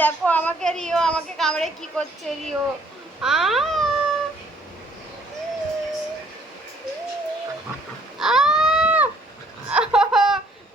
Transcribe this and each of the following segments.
দেখো আমাকে রিও, আমাকে কামড়ে কি করছে রিও? আ!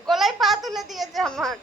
গলায় পা তুলে দিয়েছে আমার।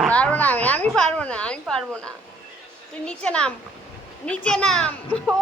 পারব না আমি আমি পারব না, আমি পারব না। তুই নিচে নাম নিচে নাম। ও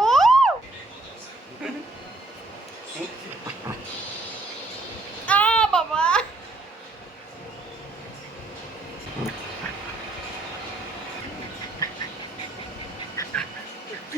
আ বাবা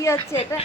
কি হচ্ছে এটা?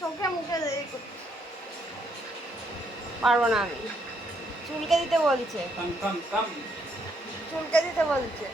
চোখে মুখে পারব না আমি। চুলকে দিতে বলছে. চুলকে দিতে বলছে।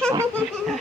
চলকে দিতে হবে।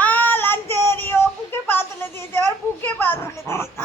আ লাগছে রিও বুকে পা তুলে দিয়েছে আবার বুকে পা তুলে দিয়েছে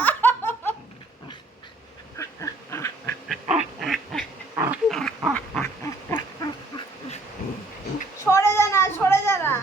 সরে জানা সরে জানা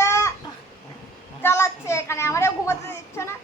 যা। চালাচ্ছে এখানে আমারও ঘুমাতে দিচ্ছে না।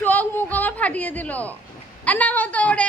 চোখ মুখ আমার ফাটিয়ে দিল। না তো ওরে।